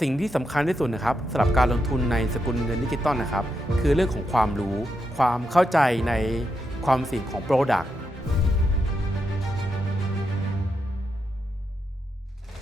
สิ่งที่สำคัญที่สุดนะครับสำหรับการลงทุนในสกุลเงินดิจิตอลนะครับ คือเรื่องของความรู้ ความเข้าใจในความเสี่ยงของ Product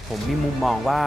ผมมีมุมมองว่า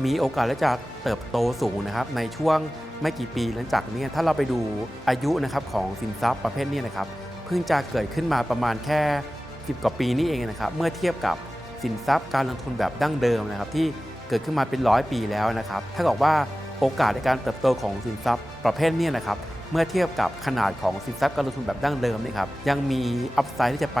มีโอกาสที่จะเติบโตสูงนะครับ ในช่วงไม่กี่ปีหลังจากนี้ถ้าเราไปดูอายุนะครับของสินทรัพย์ประเภทนี้นะครับ เพิ่งจะเกิดขึ้นมาประมาณแค่ 10 กว่าปีนี้เองนะครับ เมื่อเทียบกับสินทรัพย์การลงทุนแบบดั้งเดิมนะครับที่ เกิดขึ้นมาเป็นร้อยปีแล้วนะครับถ้าบอกว่าโอกาสในการเติบโตของสินทรัพย์ประเภทนี้นะครับเมื่อเทียบกับขนาดของสินทรัพย์การลงทุนแบบดั้งเดิมเนยครับยังมีอัพไซด์ที่จะไป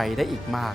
ได้อีกมาก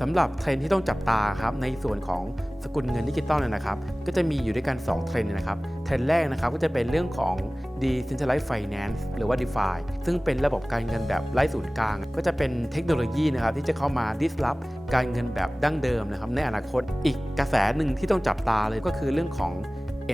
สำหรับเทรนที่ต้องจับตาครับในส่วนของสกุลเงินดิจิตอลเนยนะครับก็จะมีอยู่ด้วยกัน 2 เทรนนะครับเทรนแรกนะครับก็จะเป็นเรื่องของ Decentralized Finance หรือว่า DeFi ซึ่งเป็นระบบการเงินแบบไร้ศูนย์กลาง ก็จะเป็นเทคโนโลยีนะครับที่จะเข้ามา disrupt การเงินแบบดั้งเดิมนะครับในอนาคตอีกกระแสหนึ่งที่ต้องจับตาเลยก็คือเรื่องของ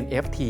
NFT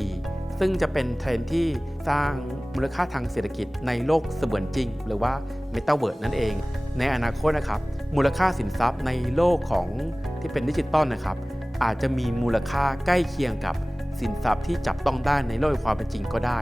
ซึ่งจะเป็นเทรนที่สร้างมูลค่าทางเศรษฐกิจในโลกเสมือนจริง หรือว่า Metaverse นั่นเอง ในอนาคตนะครับ มูลค่าสินทรัพย์ในโลกของที่เป็นดิจิตอลนะครับ อาจจะมีมูลค่าใกล้เคียงกับสินทรัพย์ที่จับต้องได้ในโลกความเป็นจริงก็ได้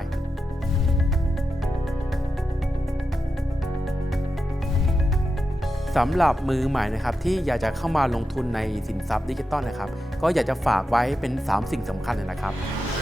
สำหรับมือใหม่นะครับที่อยากจะเข้ามาลงทุนในสินทรัพย์ดิจิตอลนะครับ ก็อยากจะฝากไว้เป็น 3 สิ่งสำคัญนะครับ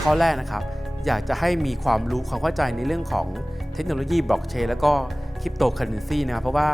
ข้อแรกนะครับ อยากจะให้มีความรู้ความเข้าใจในเรื่องของเทคโนโลยีบล็อกเชนแล้วก็คริปโตเคอเรนซีนะครับเพราะว่า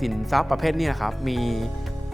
สินทรัพย์ประเภทนี้นะครับมี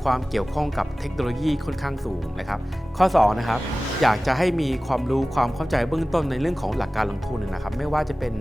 ความเกี่ยวข้องกับเทคโนโลยีค่อนข้างสูงนะครับ ข้อ2นะครับอยากจะให้มีความรู้ความเข้าใจเบื้องต้นในเรื่องของหลักการลงทุนนะครับ ไม่ว่าจะเป็น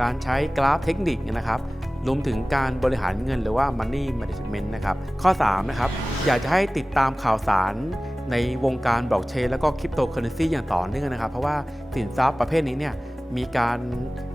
การใช้กราฟเทคนิคนะครับรวมถึงการบริหารเงินหรือว่า Money Management นะครับ ข้อ3นะครับอยากจะให้ติดตามข่าวสารในวงการบล็อกเชนแล้วก็คริปโตเคอเรนซีอย่างต่อเนื่องนะครับ เพราะว่าสินทรัพย์ประเภทนี้เนี่ยมีการ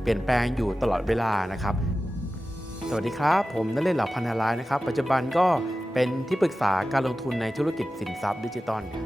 เปลี่ยนแปลงอยู่ตลอดเวลานะครับ สวัสดีครับ ผมนัเล่นเหล่าพันธลายนะครับ ปัจจุบันก็เป็นที่ปรึกษาการลงทุนในธุรกิจสินทรัพย์ดิจิตอลครับ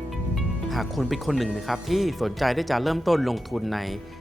หากคุณเป็นคนหนึ่งนะครับที่สนใจที่จะเริ่มต้นลงทุนใน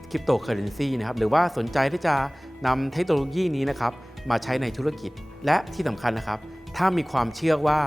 คริปโตเคอเรนซีนะครับหรือว่าสนใจที่จะนำเทคโนโลยีนี้นะครับมาใช้ในธุรกิจ และที่สำคัญนะครับ ถ้ามีความเชื่อว่า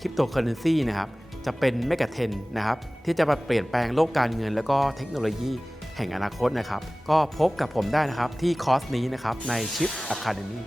คริปโตเคอเรนซีนะครับจะเป็นแมกะเทนนะครับที่จะมาเปลี่ยนแปลงโลกการเงิน แล้วก็เทคโนโลยีแห่งอนาคตนะครับ ก็พบกับผมได้นะครับที่คอร์สนี้นะครับใน Chip Academy